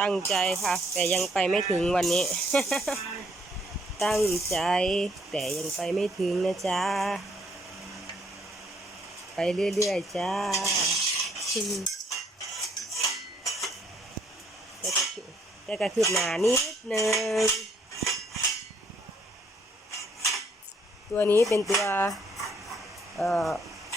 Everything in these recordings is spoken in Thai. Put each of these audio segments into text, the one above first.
ตั้งใจค่ะ แต่ยังไปไม่ถึงวันนี้ ตั้งใจ แต่ยังไปไม่ถึงนะจ๊ะ ไปเรื่อยๆจ้าแต่ก็คือแต่ก็คืบหนานิดนึง ตัวนี้เป็นตัว เอ่อ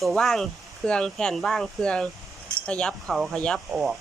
ตัวว่างเครื่องแผ่นว่างเครื่องขยับเขาขยับออก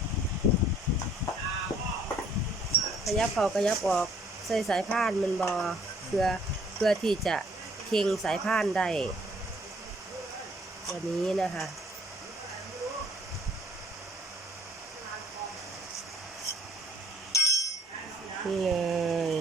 ข ยับเขาขยับออกใส่สายพานมันบอเพื่อเพื่อที่จะเค็งสายพานได้ตัวนี้นะคะนี่เลย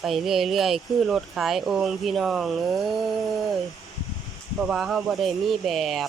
ไปเรื่อยๆ คือรถขายองค์พี่น้องเอ้ยเพราะว่าเฮาบ่ได้มีแบบ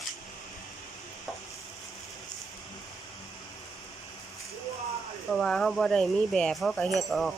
เพราะว่าเฮาบ่ได้มีแบบเฮาก็เฮ็ดออก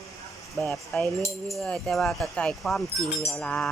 แบบไปเรื่อยๆ แต่ว่าก็ไกลความจริงแล้วล่ะ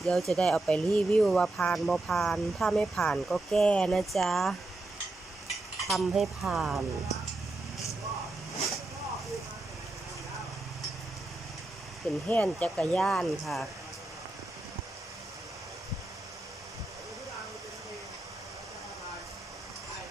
เดี๋ยวจะได้เอาไปรีวิวว่าผ่านบ่ผ่าน ถ้าไม่ผ่านก็แก้นะจ๊ะทำให้ผ่านเป็นแห่นจักรยานค่ะ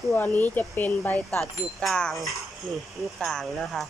ตัวนี้จะเป็นใบตัดอยู่กลางนี่อยู่กลางนะคะ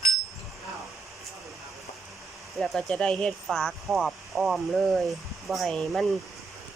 แล้วก็จะได้เฮ็ดฝาขอบอ้อมเลยบ่ให้มัน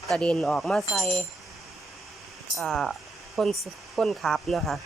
กระเด็นออกมาใส่คนคนขับนะคะ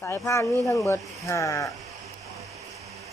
สายพานนี่ทั้งเบิดหา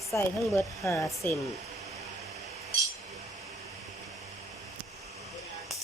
ใส่ทั้งเบิดหาเซน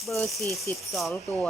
เบอร์สี่สิบสองตัว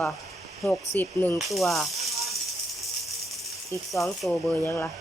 หกสิบหนึ่งตัว อีกสองตัวเบอร์ยังล่ะ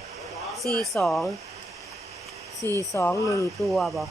สี่สองสี่สองหนึ่งตัวบอก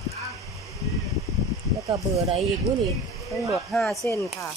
แล้วก็เบอร์ใดอีกวุ้นี่ทั้งหมดห้าเส้นค่ะ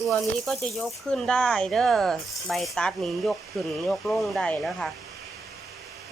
ตัวนี้ก็จะยกขึ้นได้เด้อใบตัดนี่ยกขึ้นยกลงได้นะคะ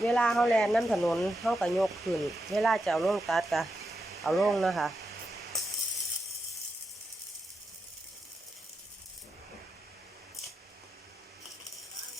เวลาเขาแลนน้ำถนนเขาก็ยกขึ้น เวลาจะเอาลงตัดก็เอาลงนะคะ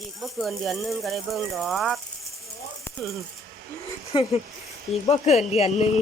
อีกบ่เกินเดือนหนึงก็ได้เบิ่งดอก อีกบ่เกินเดือนหนึง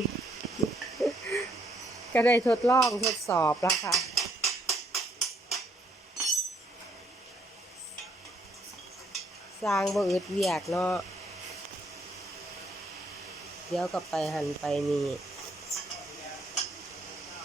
ก็ได้ทดลองทดสอบแล้วค่ะสร้างบ่อึดเวียกเนาะเดี๋ยวก็ไปหันไปนี่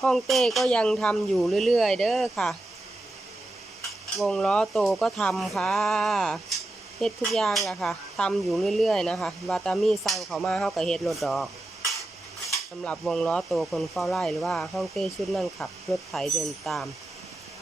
ห้องเต้ก็ยังทำอยู่เรื่อยๆ เด้อค่ะ วงล้อโตก็ทำค่ะเฮ็ดทุกอย่างแหละค่ะทำอยู่เรื่อยๆนะคะวาตามีสั่งเขามาเฮากับเฮ็ดรถดอกสำหรับวงล้อโตคนเฝ้าไร่หรือว่าห้องเต้ชุดนั่งขับรถไถเดินตาม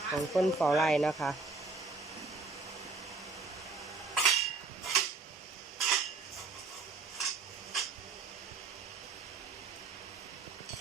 ของคนเฝ้าไร่นะคะ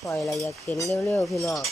ปล่อยระยะเห็นเร็วๆพี่น้อง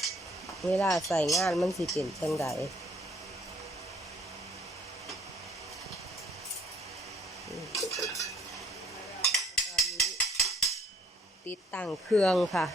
เวลาใส่งานมันสิเป็นจังใด ติดตั้งเครื่องค่ะ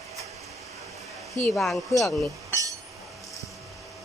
ที่วางเครื่องนี่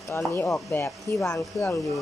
ตอนนี้ออกแบบที่วางเครื่องอยู่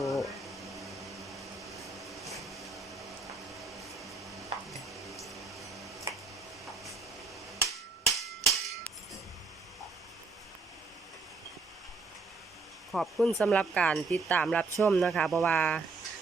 ขอบคุณสำหรับการติดตามรับชมนะคะเพราะว่า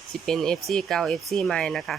สิเป็น FC เก่า FC ใหม่นะคะ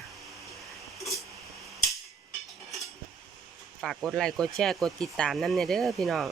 ฝากกดไลค์กดแชร์กดติดตามนั่นเด้อพี่น้อง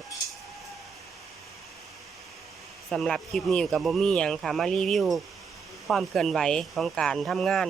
สำหรับคลิปนี้กับโบมี่ยังค่ะมารีวิวความเคลื่อนไหวของการทำงาน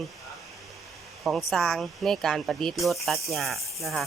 ของสร้างในการประดิษฐ์รถตัดหญ้านะคะ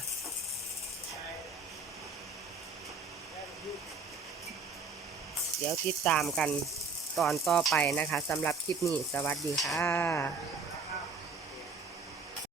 เดี๋ยวติดตามกันตอนต่อไปนะคะสำหรับคลิปนี้ สวัสดีค่ะ